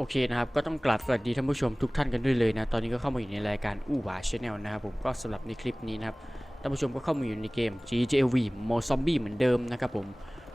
โอเคนะครับ ก็ต้องกราบสวัสดีท่านผู้ชมทุกท่านกันด้วยเลยนะ ตอนนี้ก็เข้ามาอยู่ในรายการอู้หวาชาแนลนะครับผมก็สำหรับในคลิปนี้นะครับท่านผู้ชมก็เข้ามาอยู่ในเกม GJV m o Zombie เหมือนเดิมนะครับผม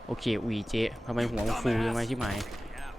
โอเคอุยเจทำไมหัวมันฟูยังไงใช่ไหม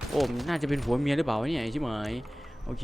โอ้มันน่าจะเป็นหัวเมียหรือเปล่าเนี่ยใช่ไหมโอเค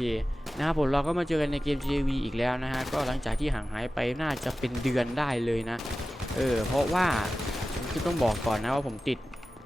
นะครับผมเราก็มาเจอกันในเกม GJV อีกแล้วนะฮะก็หลังจากที่ห่างหายไปน่าจะเป็นเดือนได้เลยนะ เออเพราะว่าคือต้องบอกก่อนนะว่าผมติด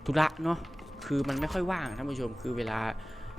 ธุระเนาะคือมันไม่ค่อยว่างท่านผู้ชมคือเวลา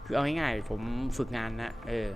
คือเอาง่ายๆผมฝึกงานนะเออ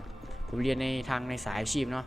ผมเรียนในทางในสายอาชีพเนาะ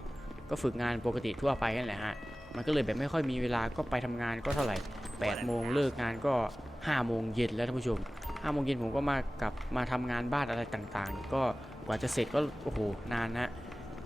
ก็ฝึกงานปกติทั่วไปนั่นแหละฮะมันก็เลยแบบไม่ค่อยมีเวลาก็ไปทำงานก็เท่าไหร่8โมงเลิกงานก็5โมงเย็นแล้วท่านผู้ชม5โมงเย็นผมก็มากลับมาทำงานบ้านอะไรต่างๆ ก็กว่าจะเสร็จก็โอ้โหนานนะ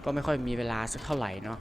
ก็ไม่ค่อยมีเวลาสักเท่าไหร่เนาะ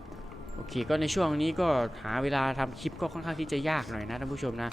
โอเคก็ในช่วงนี้ก็หาเวลาทำคลิปก็ค่อนข้างที่จะยากหน่อยนะท่านผู้ชมนะ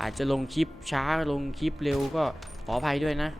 อาจจะลงคลิปช้าลงคลิปเร็วก็ขออภัยด้วยนะ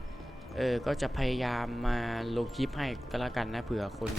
เออ ก็จะพยายามมาลงคลิปให้ก็แล้วกันนะเผื่อคน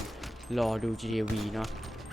รอดู GTV เนาะ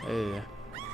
เออ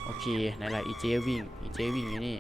โอเคไหนล่ะอีเจวิ่งอีเจวิ่งอยู่นี่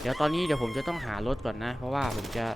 เดี๋ยวตอนนี้เดี๋ยวผมจะต้องหารถก่อนนะ เพราะว่าผมจะ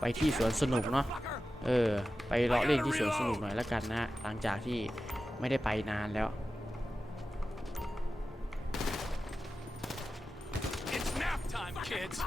ไปที่สวนสนุกเนาะ เออ ไปเลาะเล่นที่สวนสนุกหน่อยแล้วกันนะหลังจากที่ไม่ได้ไปนานแล้ว It's nap time, kids.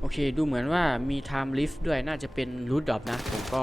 โอเค ดูเหมือนว่ามี time lift ด้วยน่าจะเป็น root drop นะ ผมก็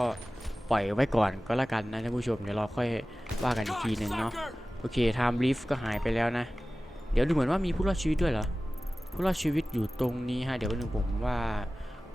ปล่อยไว้ก่อนก็แล้วกันนะท่านผู้ชมเดี๋ยวเราค่อยว่ากันอีกทีหนึ่งเนาะโอเค time lift ก็หายไปแล้วนะ เดี๋ยวดูเหมือนว่ามีผู้รอดชีวิตด้วยเหรอผู้รอดชีวิตอยู่ตรงนี้ฮะเดี๋ยวหนึ่งผมว่า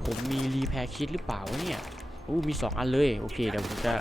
ผมมีรีแพร์คิดหรือเปล่าเนี่ยอู้มี 2 อันเลยโอเคเดี๋ยวผมจะ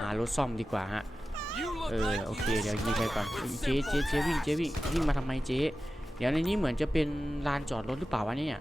หารถซ่อมดีกว่าฮะเออโอเคเดี๋ยวยิงไปก่อนเจ๊เจ๊เจ๊วิ่งเจ๊วิ่งวิ่งมาทำไมเจ๊เดี๋ยวในนี้เหมือนจะเป็นลานจอดรถหรือเปล่าวะเนี่ย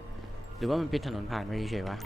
หรือว่ามันเป็นถนนผ่านไปเฉยวะ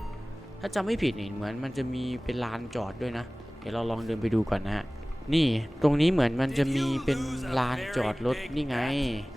ถ้าจำไม่ผิดนี่เหมือนมันจะมีเป็นลานจอดด้วยนะ เดี๋ยวเราลองเดินไปดูก่อนนะฮะนี่ตรงนี้เหมือนมันจะมีเป็นลานจอดรถนี่ไง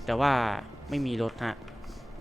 แต่ว่าไม่มีรถฮะ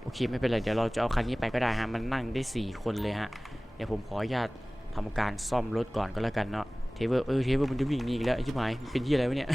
โอเคไม่เป็นไรเดี๋ยวเราจะเอาคันนี้ไปก็ได้ฮะมันนั่งได้สี่คนเลยฮะเดี๋ยวผมขออนุญาตทำการซ่อมรถก่อนก็แล้วกันเนาะเทเวอร์เออเทเวอร์มันจะวิ่งหนีอีกแล้วไอ้ชิบหมเป็นที่อะไรวะเนี่ย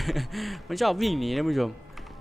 มันชอบวิ่งหนีนะผู้ชม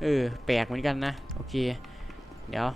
เออแปลกเหมือนกันนะโอเค เดี๋ยว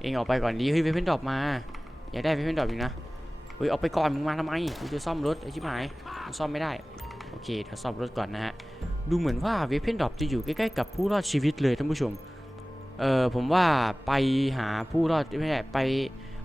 เองออกไปก่อนดีเฮ้ยเวฟเพนดรอปมา อยากได้เวฟเพนดรอปอยู่นะ เฮ้ยเอาไปก่อนมึงมาทำไมกูจะซ่อมรถไอ้ชิบหายมันซ่อมไม่ได้โอเคเดี๋ยวซ่อมรถก่อนนะฮะดูเหมือนว่าเวฟเพนดรอปจะอยู่ใกล้ๆกับผู้รอดชีวิตเลยท่านผู้ชมเออผมว่าไปหาผู้รอดไม่ใช่ไป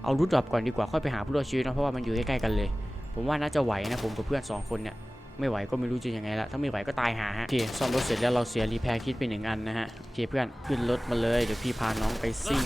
เอารูทดรอปก่อนดีกว่าค่อยไปหาผู้รอดชีวิตนะเพราะว่ามันอยู่ใกล้ๆกันเลย ผมว่าน่าจะไหวนะผมกับเพื่อนสองคนเนี่ยไม่ไหวก็ไม่รู้จะยังไงละถ้าไม่ไหวก็ตายหาฮะโอเคซ่อมรถเสร็จแล้วเราเสียรีแพร์คิดไปหนึ่งอันนะฮะโอเคเพื่อนขึ้นรถมาเลยเดี๋ยวพี่พาน้องไปซิ่ง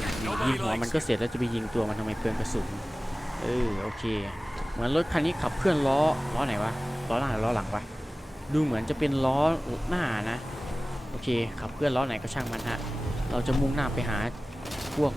ยิงหัวมันก็เสร็จแล้วจะไปยิงตัวมันทำไมเปลืองกระสุน เออโอเค เหมือนรถคันนี้ขับเคลื่อนล้อล้อไหนวะล้อหน้าหรือล้อหลังวะดูเหมือนจะเป็นล้อหน้านะโอเคขับเคลื่อนล้อไหนก็ช่างมันฮะเราจะมุ่งหน้าไปหาพวก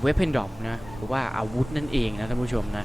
เวพเพนดรอปนะหรือว่าอาวุธนั่นเองนะท่านผู้ชมนะ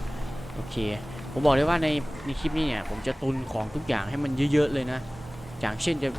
โอเค ผมบอกเลยว่าในในคลิปนี้เนี่ยผมจะตุนของทุกอย่างให้มันเยอะๆเลยนะอย่างเช่นจะ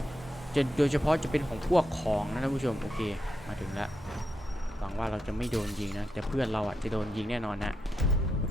จะโดยเฉพาะจะเป็นของพวกของนะท่านผู้ชมโอเคมาถึงแล้วหวังว่าเราจะไม่โดนยิงนะแต่เพื่อนเราอะจะโดนยิงแน่นอนนะ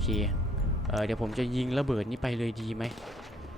เคเออเดี๋ยวผมจะยิงระเบิดนี้ไปเลยดีไหม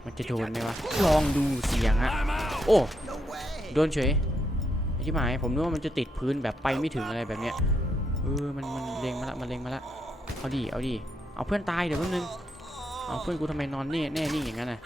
มันจะโดนไหมวะ ลองดูเสียงอะ I'm out. โอ้ โดนเฉยไอ้ที่หมายผมนึกว่ามันจะติดพื้นแบบไปไม่ถึงอะไรแบบเนี้ย เออ มัน มันเล็งมาละ มันเล็งมาละ เอาดิเอาดิเอาเพื่อนตายเดี๋ยวแป๊บนึง เอาเพื่อนกูทำไมนอนแน่แน่นิ่งอย่างนั้นน่ะ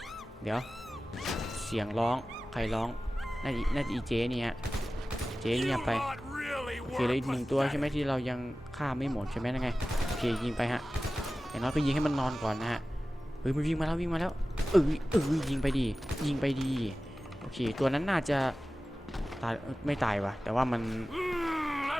เดี๋ยว เสียงร้อง ใครร้อง น่าจะน่าจะอีเจเนี่ยฮะเจ You เงียบไป lot really โอเคเหลยอีกหนึ่งตัวใช่ไหมที่เรายังฆ่าไม่หมดใช่ไหมนั่นไงโอเคยิงไปฮะ อย่างน้อยก็ยิงให้มันนอนก่อนนะฮะเฮ้ยมันวิ่งมาแล้ววิ่งมาแล้วเออเออยิงไปดี ยิงไปดี โอเค ตัวนั้นน่าจะตายไม่ตายวะแต่ว่ามัน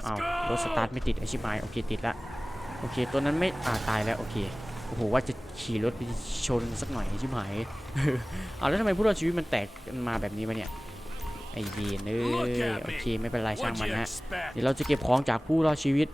อ้าวรถสตาร์ทไม่ติดไอชิบายโอเคติดละโอเค ตัวนั้นไม่อ่าตายแล้วโอเคโอ้โหว่าจะขี่รถไปชนสักหน่อยไอชิบหายเอาแล้วทำไมผู้รอดชีวิตมันแตกมาแบบนี้วะเนี่ยไอเวนเอ้ยโอเคไม่เป็นไรช่างมันฮะเดี๋ยวเราจะเก็บของจากผู้รอดชีวิต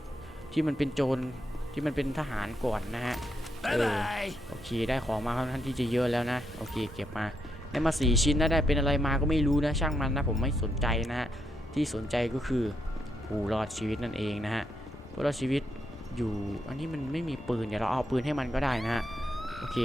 ที่มันเป็นโจร ที่มันเป็นทหารก่อนนะฮะ Bye Ừ. bye. โอเคได้ของมาค่อนข้างที่จะเยอะแล้วนะโอเคเก็บมาได้มาสี่ชิ้นนะได้เป็นอะไรมาก็ไม่รู้นะช่างมันนะผมไม่สนใจนะฮะที่สนใจก็คือผู้รอดชีวิตนั่นเองนะฮะผู้รอดชีวิตอยู่อันนี้มันไม่มีปืนเดี๋ยวเราเอาปืนให้มันก็ได้นะฮะโอเค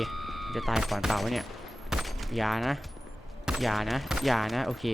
มันจะตายก่อนเปล่าวะเนี่ยอย่านะอย่านะอย่านะโอเค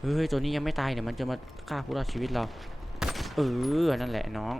เฮ้ยตัวนี้ยังไม่ตายเดี๋ยวมันจะมาฆ่าผู้รอดชีวิตเราเออนั่นแหละน้อง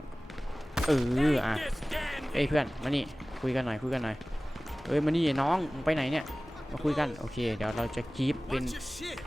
เอออะเอ้ยเพื่อนมานี่คุยกันหน่อยคุยกันหน่อยเอ้ยมานี่น้องไปไหนเนี่ยมาคุยกันโอเค เดี๋ยวเราจะกีฟเป็น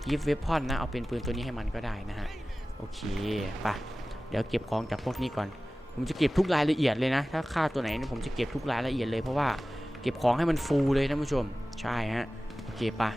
กีฟเวพอนนะเอาเป็นปืนตัวนี้ให้มันก็ได้นะฮะโอเคไปะเดี๋ยวเก็บของจากพวกนี้ก่อน ผมจะเก็บทุกรายละเอียดเลยนะ ถ้าฆ่าตัวไหนเนี่ยผมจะเก็บทุกรายละเอียดเลยเพราะว่าเก็บของให้มันฟูลเลยท่านผู้ชม ใช่ฮะโอเคปะ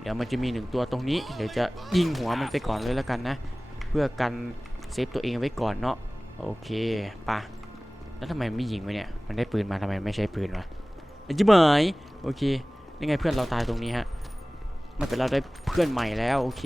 เดี๋ยวมันจะมีหนึ่งตัวตรงนี้ เดี๋ยวจะยิงหัวมันไปก่อนเลยแล้วกันนะ เพื่อกันเซฟตัวเองไว้ก่อนเนาะโอเคปะ แล้วทำไมไม่ยิงว้เนี่ย มันได้ปืนมาทำไมไม่ใช้ปืนวะไอ้จิ๋มหายโอเคนี่ไงเพื่อนเราตายตรงนี้ฮะไมันเป็นเราได้เพื่อนใหม่แล้วโอเค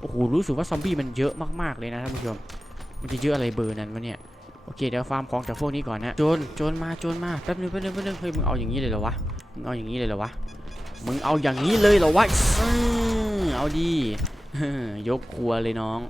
โอ้โหรู้สึกว่าซอมบี้มันเยอะมากๆเลยนะท่านผู้ชมมันจะเยอะอะไรเบอร์นั้นวะเนี่ยโอเคเดี๋ยวฟาร์มของจากพวกนี้ก่อนนะโจรโจรมาโจรมาแป๊บนึงแป๊บนึงแป๊บนึงเฮ้ยมึงเอาอย่างนี้เลยเหรอวะมึงเอาอย่างนี้เลยเหรอวะมึงเอาอย่างนี้เลยเหรอวะเอาดียกครัวเลยน้อง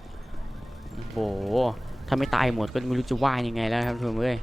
โอ้โหถ้าไม่ตายหมดก็ไม่รู้จะว่ายังไงแล้วครับทุกคนเอ้ย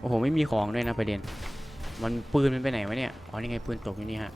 โอ้โหไม่มีของด้วยนะประเด็น มันปืนมันไปไหนวะเนี่ยอ๋อนี่ไงปืนตกอยู่นี่ฮะ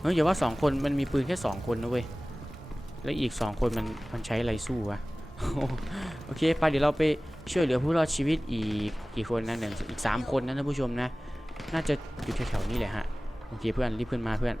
เฮ้ยอย่าว่าสองคนมันมีปืนแค่สองคนนะเว้ยแล้วอีกสองคนมันมันใช้อะไรสู้วะโอเคไปเดี๋ยวเราไปช่วยเหลือผู้รอดชีวิตอีกกี่คนนะหนึ่งอีกสามคนนะท่านผู้ชมนะ น่าจะอยู่แถวๆนี้แหละฮะโอเคเพื่อนรีบขึ้นมาเพื่อน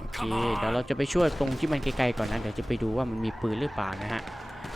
โอเคเดี๋ยวเราจะไปช่วยตรงที่มันไกลๆก่อนนะเดี๋ยวจะไปดูว่ามันมีปืนหรือเปล่านะฮะ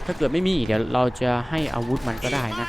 ถ้าเกิดไม่มีเดี๋ยวเราจะให้อาวุธมันก็ได้นะ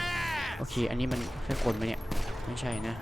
โอเค อันนี้มันใช่คนไหมเนี่ย ไม่ใช่นะ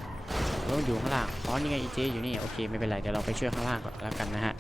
แล้วมันอยู่ข้างล่าง อ๋อ นี่ไงอีเจอยู่นี่ โอเค ไม่เป็นไร เดี๋ยวเราไปช่วยข้างล่างก่อนแล้วกันนะฮะ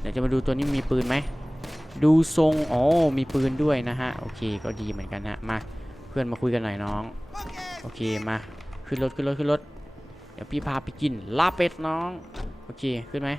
เดี๋ยวจะมาดูตัวนี้มีปืนไหม ดูทรง อ๋อ มีปืนด้วยนะฮะ โอเค ก็ดีเหมือนกันฮะมา เพื่อนมาคุยกันหน่อยน้อง โอเค มา ขึ้นรถ ขึ้นรถ ขึ้นรถ เดี๋ยวพี่พาไปกินลาเป็ดน้อง โอเค ขึ้นไหม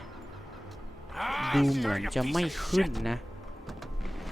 ดูเหมือนจะไม่ขึ้นนะ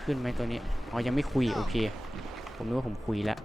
ขึ้นไหมตัวนี้ อ๋อ ยังไม่คุย โอเค ผมนึกว่าผมคุยแล้ว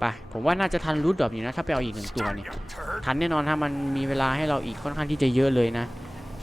ไปผมว่าน่าจะทันรูทดรอปอยู่นะถ้าไปเอาอีกหนึ่งตัวเนี่ยทันแน่นอนถ้ามันมีเวลาให้เราอีกค่อนข้างที่จะเยอะเลยนะ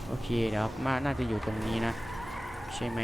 โอเคเดี๋ยวมาน่าจะอยู่ตรงนี้นะ ใช่ไหม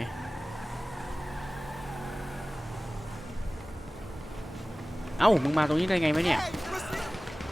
เอ้ามึงมาตรงนี้ได้ไงวะเนี่ย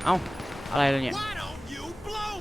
เอ้าอะไรล่ะเนี่ย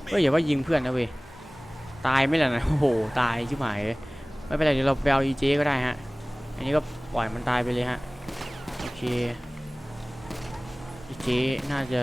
เฮ้ยอย่าว่ายิงเพื่อนนะเว้ยตายไม่ล่ะนะโอ้โหตายชิบหายเลยไม่เป็นไรเดี๋ยวเราไปเอาอีเจก็ได้ฮะอันนี้ก็ปล่อยมันตายไปเลยฮะโอเค อีเจน่าจะ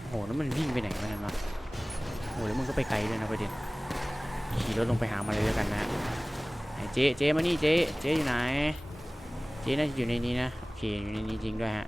โอ้โหแล้วมันวิ่งไปไหนวะนั่นวะโอ้โหแล้วมันก็ไปไกลด้วยนะประเด็นขี่รถลงไปหามันเลยแล้วกันนะไหนเจเจมานี่เจเจอยู่ไหนเจน่าจะอยู่ในนี้นะโอเคอยู่ในนี้จริงด้วยฮะ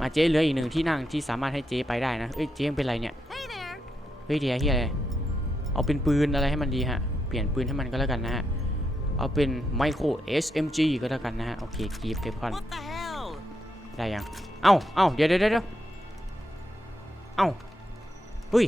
มาเจเหลืออีกหนึ่งที่นั่งที่สามารถให้เจไปได้นะเอ้ยเจยังเป็นไรเนี่ย Hey there. เฮ้ยเดียเฮียอะไรเอาเป็นปืนอะไรให้มันดีฮะเปลี่ยนปืนให้มันก็แล้วกันนะฮะเอาเป็นไมโคร SMG ก็แล้วกันนะฮะโอเคกีฟเทพอน What the hell? ได้ยังเอ้าเอ้าเดี๋ยวเดี๋ยวเดี๋ยว เอ้าเฮ้ย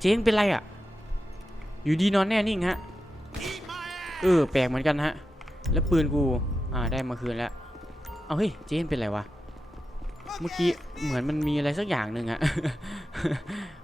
เจนเป็นไรอะ อยู่ดีนอนแน่นิ่งฮะ เออ แปลกเหมือนกันฮะ แล้วปืนกู อ่า ได้มาคืนแล้ว เอาเฮ้ย เจนเป็นไรวะ เมื่อกี้เหมือนมันมีอะไรสักอย่างหนึ่งอะ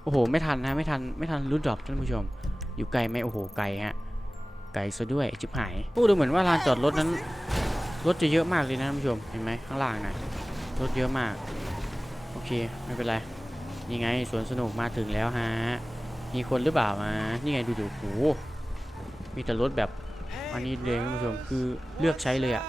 โอ้โห ไม่ทันนะ ไม่ทัน ไม่ทันรูดดรอปท่านผู้ชม อยู่ไกลไหมโอ้โห ไกลฮะ ไกลซะด้วยชิบหายโอ้ดูเหมือนว่าลานจอดรถนั้น รถจะเยอะมากเลยนะท่านผู้ชม เห็นไหมข้างล่างนะรถเยอะมาก โอเค ไม่เป็นไร นี่ไงสวนสนุกมาถึงแล้วฮะ มีคนหรือเปล่ามา นี่ไงดูดูโอ้โหมีแต่รถแบบอันนี้เลยท่านผู้ชมคือเลือกใช้เลยอะ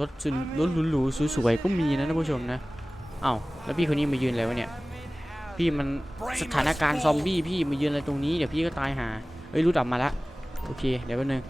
รถซุนรถหรูๆสวยๆก็มีนะท่านผู้ชมนะเอ้าแล้วพี่คนนี้มายืนอะไรวะเนี่ย พี่มันสถานการณ์ซอมบี้พี่มายืนอะไรตรงนี้เดี๋ยวพี่ก็ตายหาเอ้ยรู้ดับมาละโอเคเดี๋ยวแป๊บนึง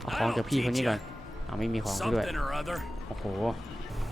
เอาของจากพี่คนนี้ก่อนเอาไม่มีของด้วยโอ้โห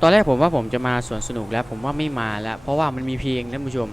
ตอนแรกผมว่าผมจะมาสวนสนุกแล้วผมว่าไม่มาแล้ว เพราะว่ามันมีเพลงท่านผู้ชม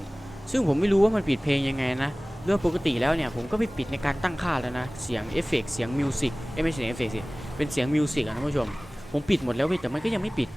ซึ่งผมไม่รู้ว่ามันปิดเพลงยังไงนะเรื่องปกติแล้วเนี่ยผมก็ไปปิดในการตั้งค่าแล้วนะ เสียงเอฟเฟกต์เสียงมิวสิกไม่ใช่เสียงเอฟเฟกต์สิเป็นเสียงมิวสิกอะท่านผู้ชม ผมปิดหมดแล้วเว้ยแต่มันก็ยังไม่ปิด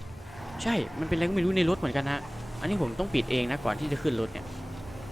ใช่ มันเป็นอะไรก็ไม่รู้ในรถเหมือนกันนะอันนี้ผมต้องปิดเองนะก่อนที่จะขึ้นรถเนี่ย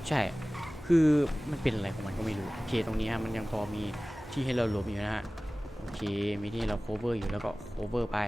ใช่ คือมันเป็นอะไรของมันก็ไม่รู้โอเคตรงนี้ฮะมันยังพอมีที่ให้เราหลบอยู่นะฮะโอเคมีที่เรา cover อยู่แล้วก็ cover ไป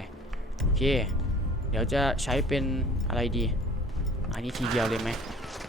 โอเค เดี๋ยวจะใช้เป็นอะไรดี อันนี้ทีเดียวเลยไหม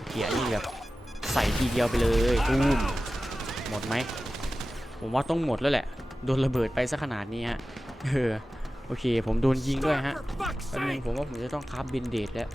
เคอันนี้แบบใส่ทีเดียวไปเลยตูมหมดไหมผมว่าต้องหมดแล้วแหละ โดนระเบิดไปซะขนาดนี้ฮะเออโอเค ผมโดนยิงด้วยฮะ For fuck's แป๊บนึงผมว่าผมจะต้องคราฟเบนเดดแล้ว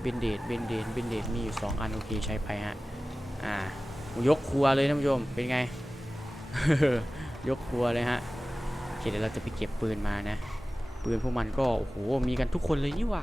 เบนเดดเบนเดดเบนเดดมีอยู่ 2 อันโอเคใช้ไปฮะอ่ายกครัวเลยท่านผู้ชมเป็นไง ยกครัวเลยฮะโอเคเดี๋ยวเราจะไปเก็บปืนมานะ ปืนพวกมันก็โอ้โหมีกันทุกคนเลยนี่ว่า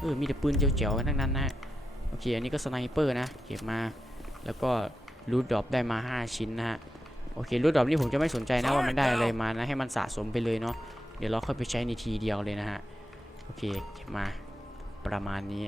เออมีแต่ปืนเจ๋วๆกันทั้งนั้นนะ โอเค อันนี้ก็สไนเปอร์นะ เก็บมา แล้วก็รูดดรอปได้มา 5 ชิ้นนะฮะ โอเค รูดดรอปนี่ผมจะไม่สนใจนะว่ามันได้อะไรมานะ ให้มันสะสมไปเลยเนาะ เดี๋ยวเราค่อยไปใช้ในทีเดียวเลยนะฮะ โอเค เก็บมาประมาณนี้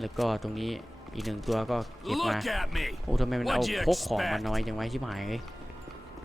แล้วก็ตรงนี้อีกหนึ่งตัวก็เก็บมา Look at me. โอ้ทำไมมันเอา What'd you พกของมาน้อยจังไว้ชิบหายเลย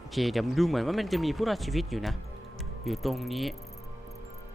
โอเค เดี๋ยวดูเหมือนว่ามันจะมีผู้รอดชีวิตอยู่นะ อยู่ตรงนี้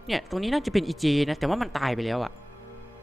เนี่ย ตรงนี้น่าจะเป็นอีเจนะ แต่ว่ามันตายไปแล้วอะ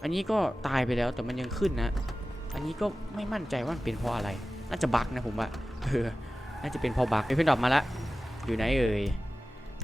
อันนี้ก็ตายไปแล้วแต่มันยังขึ้นนะ อันนี้ก็ไม่มั่นใจว่ามันเป็นเพราะอะไร น่าจะบั๊กนะผมว่าเออน่าจะเป็นเพราะบั๊กเวทเพนดอปมาละ อยู่ไหนเอ่ย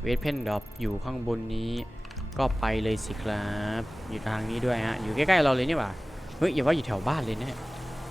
เวทเพนดอปอยู่ข้างบนนี้ ก็ไปเลยสิครับ อยู่ทางนี้ด้วยฮะ อยู่ใกล้ๆเราเลยนี่หว่า เฮ้ยอย่าว่าอยู่แถวบ้านเลยนะ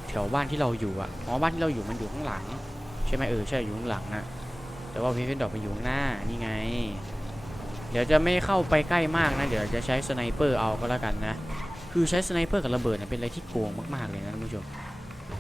แถวบ้านที่เราอยู่อะ อ๋อบ้านที่เราอยู่มันอยู่ข้างหลัง ใช่ไหมเออใช่อยู่ข้างหลังนะแต่ว่าเพชรดอกมันอยู่ข้างหน้านี่ไงเดี๋ยวจะไม่เข้าไปใกล้มากนะ เดี๋ยวจะใช้สไนเปอร์เอาก็แล้วกันนะ คือใช้สไนเปอร์กับระเบิดเนี่ยเป็นอะไรที่โกงมากๆเลยนะท่านผู้ชม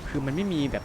คือมันไม่มีแบบ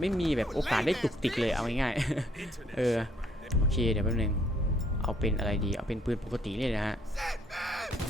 ไม่มีแบบโอกาสได้ตุกติกเลยเอาง่ายๆ เออโอเคเดี๋ยวแป๊บนึง เอาเป็นอะไรดี เอาเป็นปืนปกติเลยนะฮะ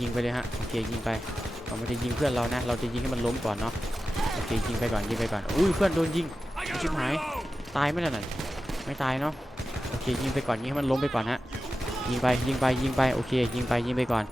ยิงไปเลยฮะโอเคยิงไปเราไม่ได้ยิงเพื่อนเรานะ เราจะยิงให้มันล้มก่อนเนาะ โอเคยิงไปก่อนยิงไปก่อน อุ้ยเพื่อนโดนยิง I gotta Chip hái. reload. ตายไหมล่ะนั่นไม่ตายเนาะ โอเคยิงไปก่อนยิงให้มันล้มไปก่อนฮะ ยิงไปยิงไปยิงไปโอเคยิงไปยิงไปก่อน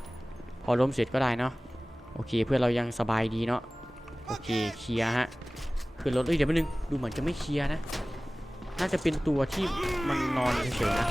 พอล้มเสร็จก็ได้เนาะ โอเคเพื่อนเรายังสบายดีเนาะโอเคเคลียร์ฮะขึ้นรถเอ้ยเดี๋ยวแป๊บนึงดูเหมือนจะไม่เคลียร์นะ น่าจะเป็นตัวที่มันนอนเฉยๆนะ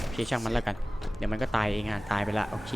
โอเคช่างมันแล้วกัน เดี๋ยวมันก็ตายเองฮะตายไปละโอเค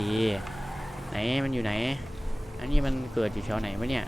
ไหนมันอยู่ไหน อันนี้มันเกิดอยู่แถวไหนวะเนี่ย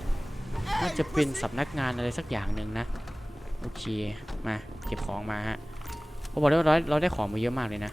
น่าจะเป็นสำนักงานอะไรสักอย่างหนึ่งนะโอเคมาเก็บของมาฮะผมบอกได้ว่าเราเราได้ของมาเยอะมากเลยนะ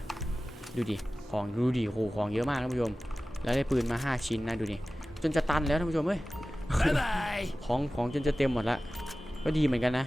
ดูดิของดูดิโหของเยอะมากท่านผู้ชมแล้วได้ปืนมา 5 ชิ้นนะดูดิ จนจะตันแล้วท่านผู้ชมเอ้ย Bye bye. ของของจนจะเต็มหมดละก็ดีเหมือนกันนะ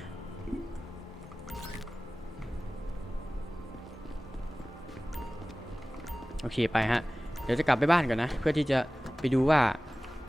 โอเคไปฮะ เดี๋ยวจะกลับไปบ้านก่อนนะ เพื่อที่จะไปดูว่า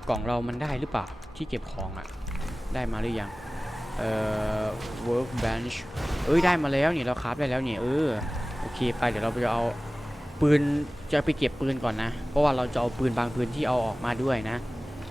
กล่องเรามันได้หรือเปล่าที่เก็บของอะได้มาหรือยัง เอ่อ workbench เอ้ยได้มาแล้วนี่เราคราฟได้แล้วนี่เออโอเคไปเดี๋ยวเราไปเอาปืนจะไปเก็บปืนก่อนนะ เพราะว่าเราจะเอาปืนบางปืนที่เอาออกมาด้วยนะ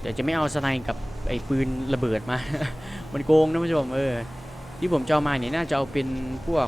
เดี๋ยวจะไม่เอาสไนกับไอ้ปืนระเบิดมา มันโกงนะผู้ชมเออ ที่ผมจะเอามาเนี่ยน่าจะเอาเป็นพวก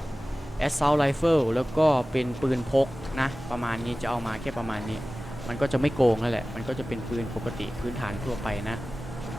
assault rifle แล้วก็เป็นปืนพกนะ ประมาณนี้จะเอามาแค่ประมาณนี้ มันก็จะไม่โกงนั่นแหละ มันก็จะเป็นปืนปกติพื้นฐานทั่วไปนะ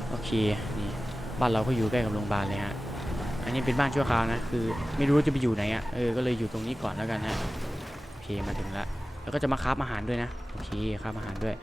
โอเค นี่บ้านเราก็อยู่ใกล้กับโรงพยาบาลเลยฮะ อันนี้เป็นบ้านชั่วคราวนะ คือไม่รู้จะไปอยู่ไหนอะ เออ ก็เลยอยู่ตรงนี้ก่อนแล้วกันนะโอเค มาถึงละ แล้วก็จะมาคราฟอาหารด้วยนะ โอเค คราฟอาหารด้วย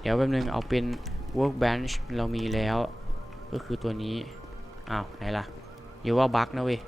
เดี๋ยวแป๊บนึงเอาเป็น workbench เรามีแล้ว ก็คือตัวนี้ อ้าว ไหนล่ะอย่าว่าบั๊กนะเว้ย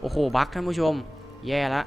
โอ้โห บั๊กท่านผู้ชม แย่ละ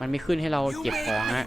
มันไม่ขึ้นให้เราเก็บของฮะ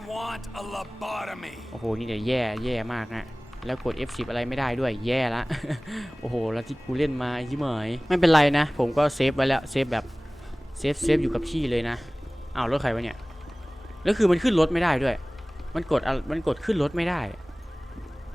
โอ้โห นี่เดี๋ยวแย่ แย่มากนะแล้วกด F10 อะไรไม่ได้ด้วยแย่ละ โอ้โห แล้วที่กูเล่นมายิ่เหมยไม่เป็นไรนะ ผมก็เซฟไว้แล้ว เซฟแบบเซฟเซฟอยู่กับที่เลยนะ อ้าวรถใครวะเนี่ย แล้วคือมันขึ้นรถไม่ได้ด้วย มันกด มันกดขึ้นรถไม่ได้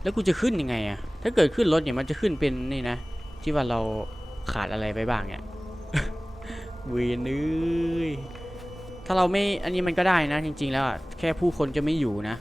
แล้วกูจะขึ้นยังไงอะ ถ้าเกิดขึ้นรถเนี่ยมันจะขึ้นเป็นนี่นะ ที่ว่าเราขาดอะไรไปบ้างเนี่ยเวยนเอ้ยถ้าเราไม่อันนี้มันก็ได้นะจริง ๆ แล้วอะแค่ผู้คนจะไม่อยู่นะ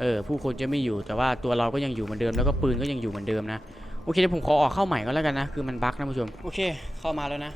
เออผู้คนจะไม่อยู่แต่ว่าตัวเราก็ยังอยู่เหมือนเดิมแล้วก็ปืนก็ยังอยู่เหมือนเดิมนะโอเคเดี๋ยวผมขอออกเข้าใหม่ก็แล้วกันนะคือมันบั๊กนะผู้ชมโอเค เข้ามาแล้วนะ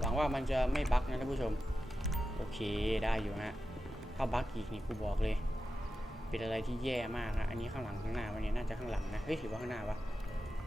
หวังว่ามันจะไม่บั๊กนะท่านผู้ชม โอเคได้อยู่ฮะถ้าบั๊กอีกนี่กูบอกเลย เป็นอะไรที่แย่มากนะอันนี้ข้างหลังข้างหน้าวะเนี่ยน่าจะข้างหลังนะ เฮ้ยหรือว่าข้างหน้าวะ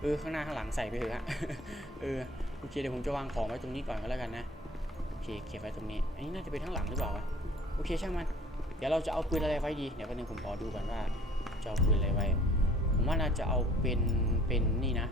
เออข้างหน้าข้างหลังใส่ไปเถอะฮะเออโอเคเดี๋ยวผมจะวางของไว้ตรงนี้ก่อนก็แล้วกันนะ โอเคเก็บไว้ตรงนี้ อันนี้น่าจะเป็นข้างหลังหรือเปล่าวะ โอเคช่างมัน เดี๋ยวเราจะเอาปืนอะไรไว้ดี เดี๋ยวแป๊บนึงผมขอดูก่อนว่าจะเอาปืนอะไรไว้ ผมว่าน่าจะเอาเป็นเป็นนี่นะ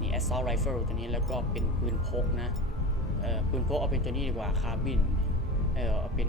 นี่ assault rifle ตัวนี้แล้วก็เป็นปืนพกนะ เออปืนพกเอาเป็นตัวนี้ดีกว่าคาร์บิน เออเอาเป็น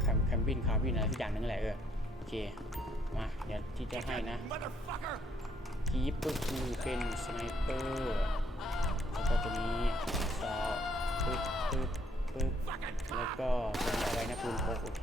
แคมแคมบินคาร์บินอะไรทุกอย่างนั่นแหละเออ เค มา เดี๋ยวที่จะให้นะ Motherfucker. คีปก็คือเป็นสไนเปอร์แล้วก็ตัวนี้ซอปึ๊บปึ๊บปึ๊บแล้วก็ตัวนี้เอาไว้นะปืนพกโอเค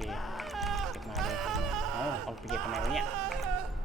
เก็บมาเลยเก็บมาเอาเอาไปเก็บทำไมวะเนี่ย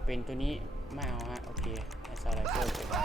เป็นตัวนี้ไม่เอาฮะโอเคไอซอไรเฟิลเก็บไว้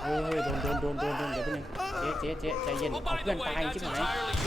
เฮ้ยเฮ้ยโดนโดนโดนโดนโดนเดี๋ยวแป๊บนึงเจ๊เจ๊เจ๊ใจเย็นเอาเพื่อนตายชิบหาย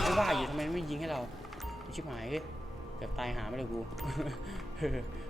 ไม่ว่าอยู่ทำไมไม่ยิงให้เราชิบหายเฮ้ย เกือบตายหาไม่เลยกู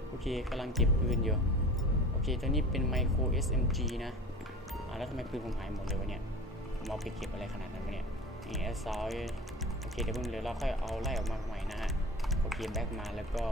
โอเคกำลังเก็บปืนอยู่ โอเคตัวนี้เป็นไมโคร SMG นะ อ่าแล้วทำไมปืนผมหายหมดเลยวะเนี่ย ผมเอาไปเก็บอะไรขนาดนั้นวะเนี่ย นี่แอสซอยโอเคเดี๋ยวเพิ่เดี๋ยเราค่อยเอาไล่ออกมาใหม่นะฮะ โอเคแบ็กมาแล้วก็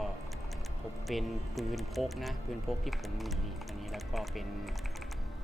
ผมเป็นปืนพกนะ ปืนพกที่ผมมีอันนี้แล้วก็เป็น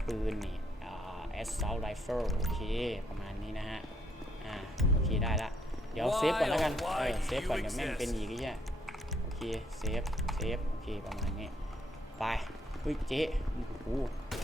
ปืนนี่อ่า assault rifle โอเค ประมาณนี้นะฮะ อ่า โอเคได้ละ เดี๋ยวเซฟก่อนแล้วกัน เออ เซฟก่อนเดี๋ยวแม่งเป็นอีกไอ้เหี้ยโอเค เซฟ เซฟ โอเค ประมาณนี้ ไปเฮ้ยเจ๊โอ้โห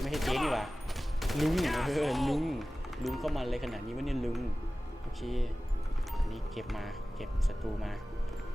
ไม่ใช่เจ๊นี่หว่า ลุง เออ ลุง ลุงเข้ามาเลยขนาดนี้วะเนี่ยลุง โอเค อันนี้เก็บมา เก็บศัตรูมา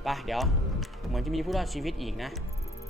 ไปเดี๋ยว เหมือนจะมีผู้รอดชีวิตอีกนะ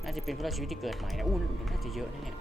น่าจะเป็นผู้รอดชีวิตที่เกิดใหม่นะ อู้น่าจะเยอะนะเนี่ย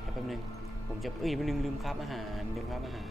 เดี๋ยวแป๊บนึง ผมจะ เอ้ยแป๊บนึงลืมครับอาหาร ลืมครับอาหาร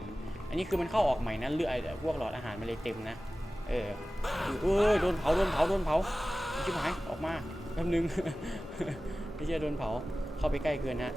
อันนี้คือมันเข้าออกใหม่นะเลือดไอ้พวกหลอดอาหารมันเลยเต็มนะ เออเอ้ยโดนเผาโดนเผาโดนเผาชิบหายออกมาแป๊บนึงไม่ใช่โดนเผาเข้าไปใกล้เกินฮะ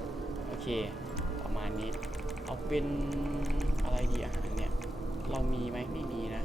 โอเค ประมาณนี้ เอาเป็นอะไรดีอาหารเนี่ย เรามีไหมไม่มีนะ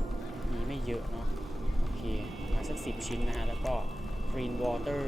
มีไม่เยอะเนาะโอเคมาสักสิบชิ้นนะฮะ แล้วก็ green water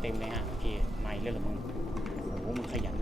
เต็มเลยฮะ โอเคไม่เรื่องละมึงโอ้โหมึงขยัน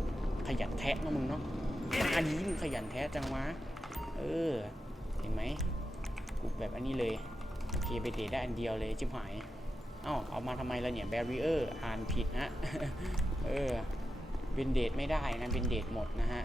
ขยันแทะเนอะมึงเนาะมาดีมึงขยันแทะจังวะเออ เห็นไหม กูแบบอันนี้เลยโอเคไปเดทได้อันเดียวเลยจิบหายเอ้าเอามาทำไมล่ะเนี่ย barrier อ่านผิดฮะเออเบนเดทไม่ได้นะเบนเดทหมดนะฮะ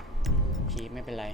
โอเคไม่เป็นไร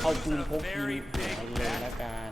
เข้า lose ปืนพกยิ very ง big หัวเลยแล้วกัน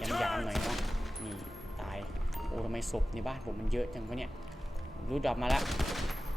ยำยำหน่อยเนาะนี่ตายโอ้ทำไมศพในบ้านผมมันเยอะจังวะเนี่ยรูดดรอปมาล้ว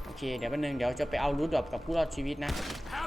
โอเคเดี๋ยวแป๊บนึงเดี๋ยวจะไปเอารูดดรอปกับผู้รอดชีวิตนะ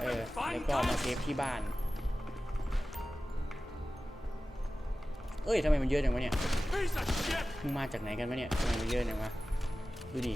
เออแล้วก็มาเซฟที่บ้าน เอ้ยทำไมมันเยอะจังวะเนี่ย Piece of shit! มึงมาจากไหนกันวะเนี่ยทำไมมันเยอะจังวะดูดิ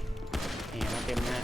แห่มาเต็มหน้า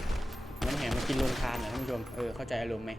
เหมันแห่มากินโรงทานนะท่านผู้ชมเออเข้าใจอารมณ์ไหม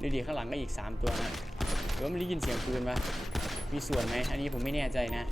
ดูดิข้างหลังก็อีก 3 ตัวนะหรือว่าไม่ได้ยินเสียงปืนปะมีส่วนไหมอันนี้ผมไม่แน่ใจนะ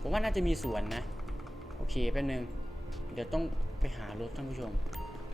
ผมว่าน่าจะมีส่วนนะ โอเคแป๊บนึง เดี๋ยวต้องไปหารถท่านผู้ชม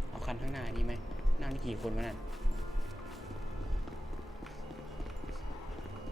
เอาคันข้างหน้านี้ไหมนั่งได้กี่คนวะนั่น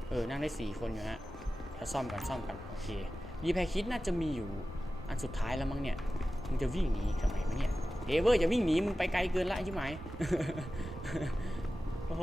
เออนั่งได้สี่คนอยู่ฮะ ซ่อมกันซ่อมกันโอเครีแพคคิดน่าจะมีอยู่อันสุดท้ายแล้วมั้งเนี่ยมึงจะวิ่งหนีทำไมวะเนี่ยเดเวอร์อย่าวิ่งหนีมึงไปไกลเกินละใช่ไหมโอ้โห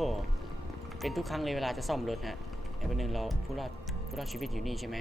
เป็นทุกครั้งเลยเวลาจะซ่อมรถฮะไอ้วันหนึงเราผู้รอดผู้รอดชีวิตอยู่นี่ใช่ไหม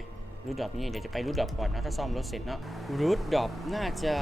รูดดรอปนี่เดี๋ยวจะไปรูดดรอปก่อนเนาะถ้าซ่อมรถเสร็จเนาะรูดดรอปน่าจะ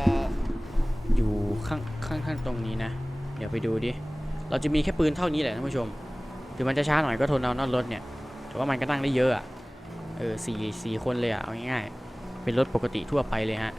อยู่ข้างข้างข้างตรงนี้นะ เดี๋ยวไปดูดิเราจะมีแค่ปืนเท่านี้แหละท่านผู้ชมถึงมันจะช้าหน่อยก็ทนเอาเนอะรถเนี่ยแต่ว่ามันก็นั่งได้เยอะอะ เออสี่สี่คนเลยอะเอาง่ายๆเป็นรถปกติทั่วไปเลยฮะ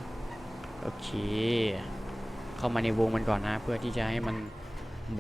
โอเค เข้ามาในวงมันก่อนนะ เพื่อที่จะให้มัน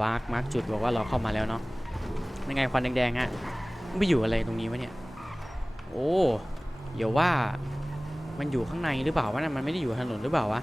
มาร์กมาร์กจุดบอกว่าเราเข้ามาแล้วเนาะยังไงควันแดงๆฮะมันไปอยู่อะไรตรงนี้วะเนี่ย โอ้เดี๋ยวว่ามันอยู่ข้างในหรือเปล่าวะนะมันไม่ได้อยู่ถนนหรือเปล่าวะ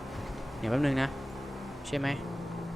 เดี๋ยวแป๊บนึงนะ ใช่ไหม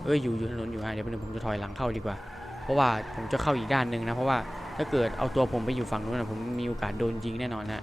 เอ้ยอยู่อยู่ถนนอยู่อะเดี๋ยวแป๊บนึงผมจะถอยหลังเข้าดีกว่า เพราะว่าผมจะเข้าอีกด้านหนึ่งนะเพราะว่า ถ้าเกิดเอาตัวผมไปอยู่ฝั่งนู้นนะผมมีโอกาสโดนยิงแน่นอนนะ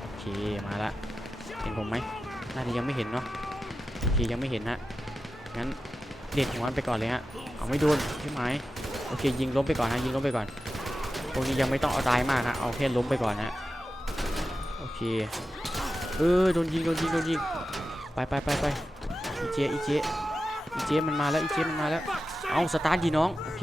โอเคมาละเห็นผมไหมน่าจะยังไม่เห็นเนาะโอเคยังไม่เห็นฮะงั้นเด็ดหัวมันไปก่อนเลยฮะเอาไม่โดนใช่ไหมโอเคยิงล้มไปก่อนฮะยิงล้มไปก่อนพวกนี้ยังไม่ต้องเอาตายมากฮะเอาแค่ล้มไปก่อนนะโอเคเออโดนยิงโดนยิงโดนยิงไปไปไปไปอีเจอีเจอีเจมันมาแล้วอีเจมันมาแล้วเอาสตาร์ทดีน้องโอเค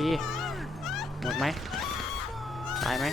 หมดไหม ตายไหม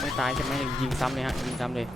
ไม่ตายใช่ไหมยิงซ้ำเลยฮะยิงซ้ำเลย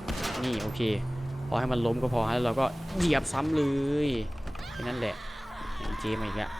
นี่โอเคพอให้มันล้มก็พอฮะแล้วเราก็เหยียบซ้ำเลยแค่นั้นแหละอีเจมาอีกแล้ว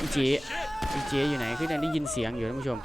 Piece of Idiot. shit! อีเจอยู่ไหนคือได้ยินเสียงอยู่ท่านผู้ชม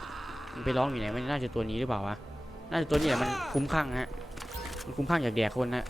มันไปร้องอยู่ไหนมันน่าจะตัวนี้หรือเปล่าวะน่าจะตัวนี้แหละมันคุ้มข้างฮะมันคุ้มข้างอยากแดกคนฮะ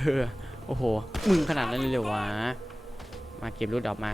เออโอ้โหมึงขนาดนั้นเลยเหรอวะมาเก็บรูดออกมา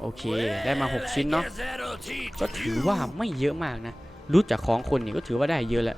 โอเค ได้มา 6 ชิ้นเนาะก็ถือว่าไม่เยอะมากนะ รูทจากของคนนี่ก็ถือว่าได้เยอะแหละ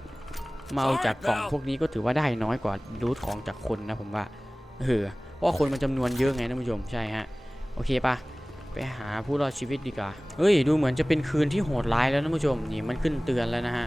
มาเอาจากกล่องพวกนี้ก็ถือว่าได้น้อยกว่ารูทของจากคนนะผมว่าเออเพราะว่าคนมันจำนวนเยอะไงท่านผู้ชมใช่ฮะโอเคปะไปหาผู้รอดชีวิตดีกว่าเฮ้ยดูเหมือนจะเป็นคืนที่โหดร้ายแล้วท่านผู้ชมนี่มันขึ้นเตือนแล้วนะฮะ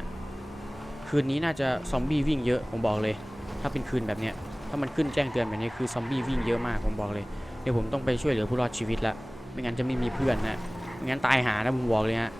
คืนนี้น่าจะซอมบี้วิ่งเยอะผมบอกเลย ถ้าเป็นคืนแบบเนี้ยถ้ามันขึ้นแจ้งเตือนแบบนี้คือซอมบี้วิ่งเยอะมากผมบอกเลยเดี๋ยวผมต้องไปช่วยเหลือผู้รอดชีวิตละไม่งั้นจะไม่มีเพื่อนนะไม่งั้นตายหานะผมบอกเลยฮะ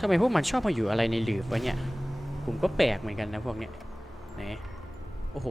ทำไมพวกมันชอบมาอยู่อะไรในหลืบวะเนี่ย ผมก็แปลกเหมือนกันนะพวกเนี้ยไหนโอ้โห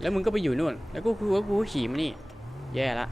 แล้วมึงก็ไปอยู่นู่น แล้วกูกูว่ากูขี่มานี่ แย่ละ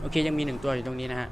โอเคยังมีหนึ่งตัวอยู่ตรงนี้นะฮะ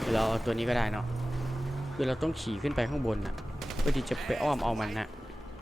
เดี๋ยวเราเอาตัวนี้ก็ได้เนาะ คือเราต้องขี่ขึ้นไปข้างบนนะเพื่อที่จะไปอ้อมเอามันนะ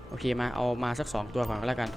โอเคมาเอามาสักสองตัวก่อนก็แล้วกัน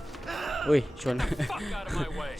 อุ้ยชน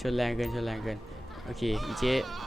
ชนแรงเกินชนแรงเกิน โอเคอีเจ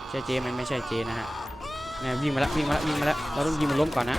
ใช่เจมันไม่ใช่เจนะฮะเนี่ยวิ่งมาแล้ววิ่งมาแล้ววิ่งมาแล้วเราต้องยิงมันล้มก่อนนะ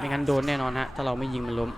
ไม่งั้นโดนแน่นอนฮะถ้าเราไม่ยิงมันล้ม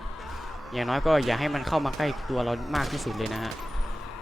อย่างน้อยก็อย่าให้มันเข้ามาใกล้ตัวเรามากที่สุดเลยนะฮะ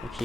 โอเค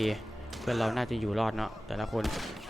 เพื่อนเราน่าจะอยู่รอดเนาะแต่ละคนโอเค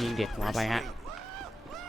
ยิงเด็ดหัวไปฮะ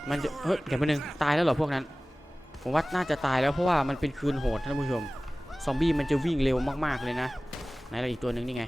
มันจะเฮ้ยเดี๋ยวมาหนึ่งตายแล้วเหรอพวกนั้น ผมว่าน่าจะตายแล้วเพราะว่ามันเป็นคืนโหดท่านผู้ชมซอมบี้มันจะวิ่งเร็วมากๆเลยนะไหนเรอีกตัวหนึ่งนี่ไง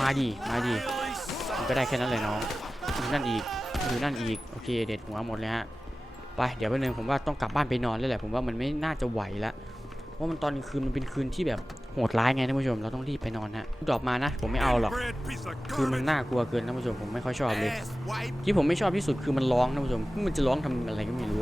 มาดีมาดีมันก็ได้แค่นั้นเลยน้องดูนั่นอีกดูนั่นอีกโอเคเด็ดหัวหมดเลยฮะ ไปเดี๋ยวแป๊บนึงผมว่าต้องกลับบ้านไปนอนแล้วแหละผมว่ามันไม่น่าจะไหวล้วเพราะมันตอนคืนมันเป็นคืนที่แบบโหดร้ายไงท่านผู้ชมเราต้องรีบไปนอนฮะดรอปมานะ ผมไม่เอาหรอกคือมันน่ากลัวเกินท่านผู้ชมผมไม่ค่อยชอบเลย ที่ผมไม่ชอบที่สุดคือมันร้องท่านผู้ชมมันจะร้องทำอะไรก็ไม่รู้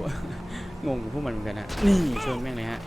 งงพวกมันเหมือนกันนะนี่ชนแม่งเลยฮะ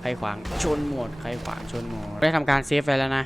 ใครขวางชนหมดใครขวางชนหมดได้ทำการเซฟไปแล้วนะ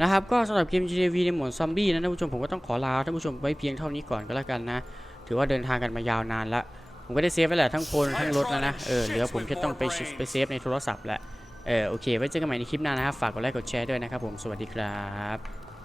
นะครับก็สำหรับเกม GTV ในหมวดซอมบี้นะท่านผู้ชมผมก็ต้องขอลาท่านผู้ชมไว้เพียงเท่านี้ก่อนก็แล้วกันนะ ถือว่าเดินทางกันมายาวนานละ ผมก็ได้เซฟไปแหละทั้งคนทั้งรถแล้วนะ เออ เหลือผมแค่ต้องไปไปเซฟในโทรศัพท์แหละ เออ โอเค ไว้เจอกันใหม่ในคลิปหน้านะครับ ฝากกดไลค์ กดแชร์ด้วยนะครับผม สวัสดีครับ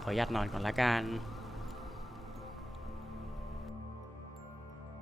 ขออนุญาตนอนก่อนละกัน